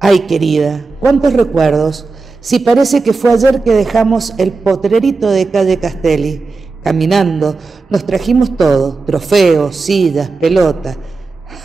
Ay, querida, cuántos recuerdos. Si parece que fue ayer que dejamos el potrerito de calle Castelli. Caminando, nos trajimos todo, trofeos, sillas, pelotas.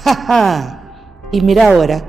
¡Ja, ja! Y mira ahora,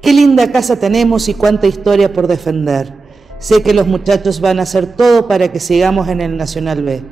qué linda casa tenemos y cuánta historia por defender. Sé que los muchachos van a hacer todo para que sigamos en el Nacional B.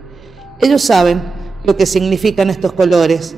Ellos saben lo que significan estos colores.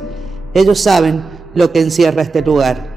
Ellos saben lo que encierra este lugar.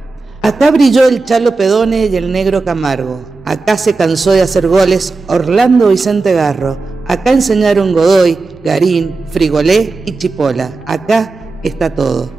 Acá brilló el Chalo Pedone y el Negro Camargo. Acá se cansó de hacer goles Orlando Vicente Garro. Acá enseñaron Godoy, Garín, Frigolé y Chipola. Acá está todo.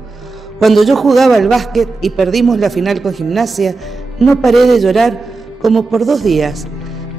Cuando yo jugaba al básquet y perdimos la final con gimnasia, no paré de llorar como por dos días,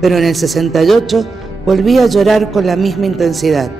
pero en el 68 volví a llorar con la misma intensidad,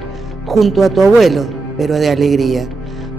junto a tu abuelo, pero de alegría,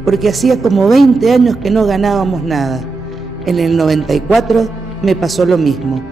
porque hacía como 20 años que no ganábamos nada. En el 94 me pasó lo mismo.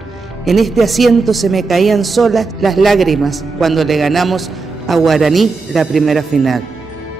En este asiento se me caían solas las lágrimas cuando le ganamos a Guaraní la primera final.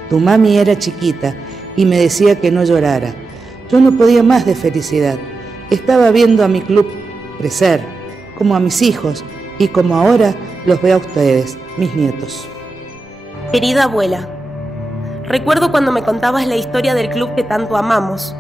Tu mami era chiquita y me decía que no llorara. Yo no podía más de felicidad. Estaba viendo a mi club crecer, como a mis hijos y como ahora los veo a ustedes, mis nietos. Querida abuela, recuerdo cuando me contabas la historia del club que tanto amamos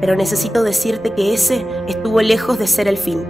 pero necesito decirte que ese estuvo lejos de ser el fin.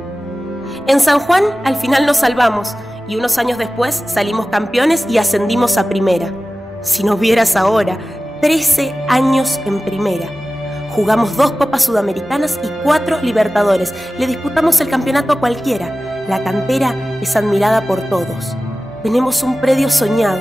En San Juan al final nos salvamos y unos años después salimos campeones y ascendimos a primera. Si nos vieras ahora, 13 años en primera. Jugamos dos Copas Sudamericanas y cuatro Libertadores. Le disputamos el campeonato a cualquiera. La cantera es admirada por todos. Tenemos un predio soñado.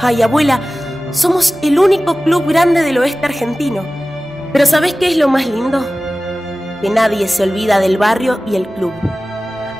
Ay, abuela, somos el único club grande del oeste argentino pero ¿sabes qué es lo más lindo? Que nadie se olvida del barrio y el club.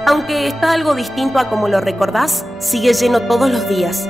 Aunque está algo distinto a como lo recordás, sigue lleno todos los días,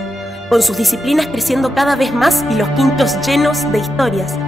con sus disciplinas creciendo cada vez más y los quintos llenos de historias.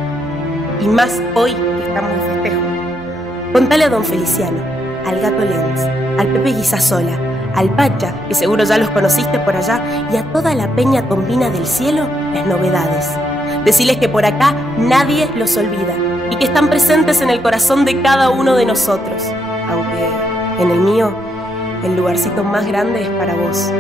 Y más hoy que estamos de festejo. Contale a don Feliciano, al gato Lenz, al Pepe Guisasola, al Pacha, que seguro ya los conociste por allá, y a toda la peña tombina del cielo las novedades. Decirles que por acá nadie los olvida y que están presentes en el corazón de cada uno de nosotros, aunque en el mío el lugarcito más grande es para vos.